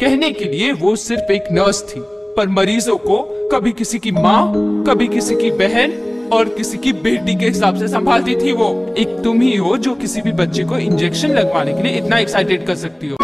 कहने के लिए वो सिर्फ़ एक नर्स थी पर मरीजों को कभी किसी की माँ कभी किसी की बहन और किसी की बेटी के हिसाब से संभालती थी वो। एक तुम ही हो जो किसी भी बच्चे को इंजेक्शन लगवाने के लिए इतना एक्साइटेड कर सकती हो।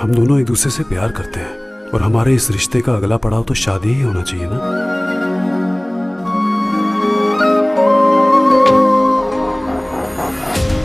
हम दोनों एक दूसरे से प्यार करते हैं और हमारे इस रिश्ते का अगला पड़ाव तो शादी ही होना चाहिए ना?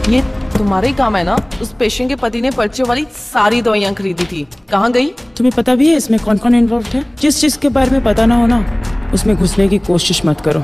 ये तुम्हारे ही काम है ना उस पेशेंट के पति ने पर्चे वाली सारी दवाइयाँ खरीदी थी। कहाँ गई? तुम्हें पता भी है इसमें कौन कौन इन्वॉल्व है? जिस चीज़ के बारे में पता ना हो ना उसमें घुसने की कोशिश मत करो।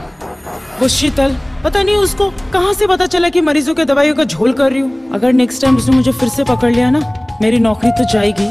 वो शीतल पता नहीं उसको कहाँ से पता चला कि मरीजों के दवाइयों का झोल कर रही हूँ? अगर नेक्स्ट टाइम उसने मुझे फिर से पकड़ लिया ना मेरी नौकरी तो जाएगी।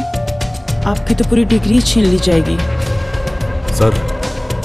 आपकी तो पूरी डिग्री छीन ली जाएगी। सर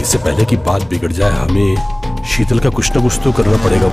इससे पहले की बात बिगड़ जाए हमें शीतल का कुछ ना कुछ तो करना पड़ेगा।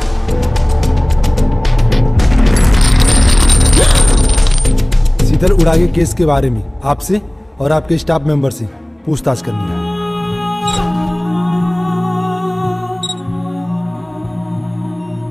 शीतल उड़ागे केस के बारे में आपसे और आपके स्टाफ मेंबर से पूछताछ करनी है।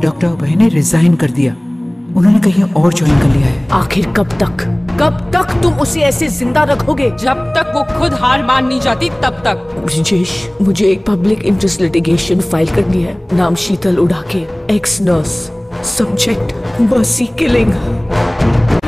डॉक्टर अभय ने रिजाइन कर दिया। उन्होंने कहीं और ज्वाइन कर लिया है। आखिर कब तक? कब तक तुम उसे ऐसे ज़िंदा रखोगे? जब तक वो खुद हार मान नहीं जाती तब तक। ब्रिजेश मुझे एक पब्लिक इंटरेस्ट लिटिगेशन फ़ाइल करनी है। नाम Sheetal Udake ex nurse subject mercy killing.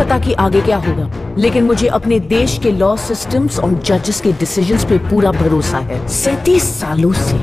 पता कि आगे क्या होगा लेकिन मुझे अपने देश के लॉ सिस्टम्स और जजेस के डिसीजंस पे पूरा भरोसा है सैतीस सालों से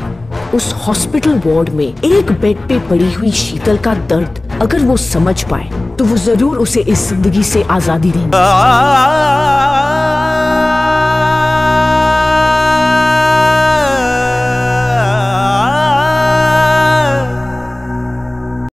उस हॉस्पिटल वार्ड में एक बेड पे पड़ी हुई शीतल का दर्द अगर वो समझ पाए तो वो ज़रूर उसे इस ज़िंदगी से आज़ादी देंगे